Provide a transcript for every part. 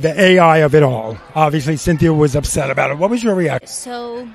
The AI of it all. Obviously, Cynthia was upset about it. What was your reaction? So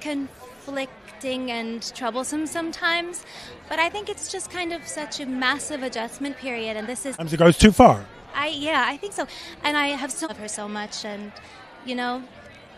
conflicting and troublesome sometimes, but I think it's just kind of such a massive adjustment period, and this is. Sometimes it goes too far. I yeah, I think so, and I have so love her so much, and you know,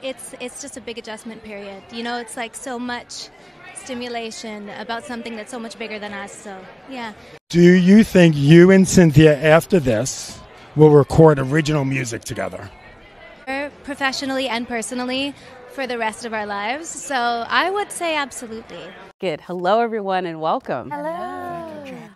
it's it's just a big adjustment period. You know, it's like so much stimulation about something that's so much bigger than us. So yeah. Do you think you and Cynthia, after this, will record original music together? Professionally and personally for the rest of our lives. So I would say absolutely. Good. Hello, everyone, and welcome. Hello.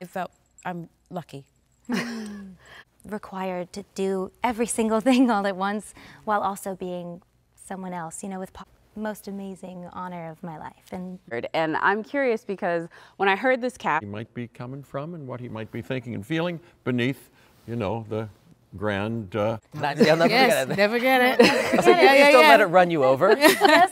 I felt I'm lucky. Required to do every single thing all at once while also being someone else, you know, with most amazing honor of my life. And and I'm curious because when I heard this cap, he might be coming from and what he might be thinking and feeling beneath, you know, the grand. Uh, Not, yeah, never yes, forget it. never get it. It's like, yeah, yeah, don't let it run you over. yes.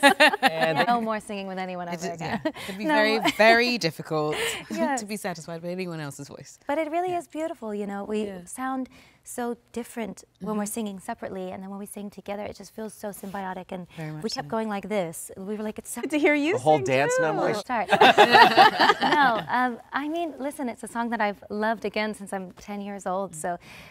and no more singing with anyone ever again. Yeah. It'd be no. very, very difficult yes. to be satisfied with anyone else's voice. But it really yeah. is beautiful, you know. We yeah. sound so different when mm-hmm. we're singing separately, and then when we sing together, it just feels so symbiotic. And we kept so. going like this. We were like, it's so good to hear you. The whole dance too. number. Start. no, um, I mean, listen, it's a song that I've loved again since I'm 10 years old. So,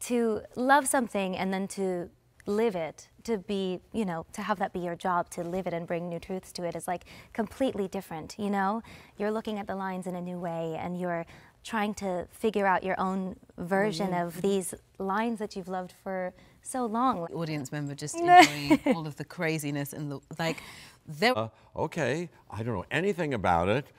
to love something and then to live it to be you know to have that be your job to live it and bring new truths to it is like completely different you know you're looking at the lines in a new way and you're trying to figure out your own version oh, yeah. of these lines that you've loved for so long. Audience member just enjoying all of the craziness and the, like, there. Uh, okay, I don't know anything about it.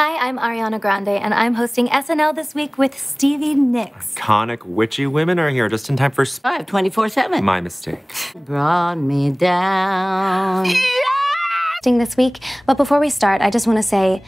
Hi, I'm Ariana Grande, and I'm hosting SNL this week with Stevie Nicks. Iconic witchy women are here just in time for five twenty four seven. My mistake. Brought me down. Yeah! This week, but before we start, I just want to say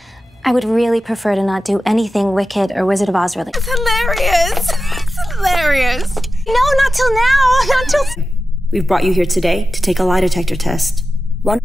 I would really prefer to not do anything Wicked or Wizard of Oz related. It's hilarious. It's hilarious. No, not till now. Not till. We've brought you here today to take a lie detector test. One.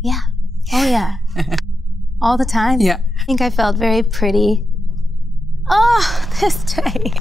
Yeah. Oh, yeah. All the time. Yeah. I think I felt very pretty. Oh, this day.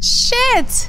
Shit!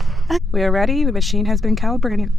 We are ready. The machine has been calibrated.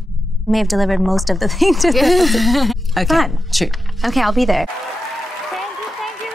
May have delivered most of the things. okay. Fun. True. Okay, I'll be there. Thank you, thank you.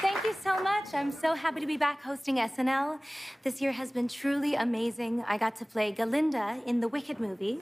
Thank you so much. I'm so happy to be back hosting SNL. This year has been truly amazing. I got to play Galinda in the Wicked movie.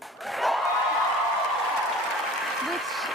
Which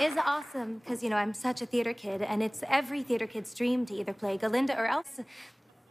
is awesome because, you know, I'm such a theater kid, and it's every theater kid's dream to either play Galinda or else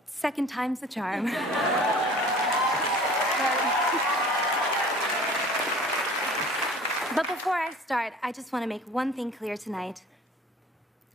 second time's the charm. but, but before I start, I just want to make one thing clear tonight.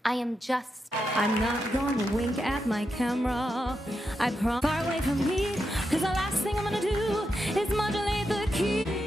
I am just. I'm not gonna wink at my camera. I promise. Far away from me, because the last thing I'm gonna do is modulate the key.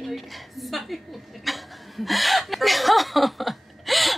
No,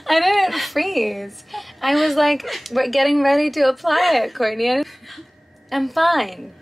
I didn't freeze. I was like getting ready to apply it, Courtney. I'm fine.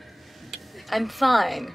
I'm fine.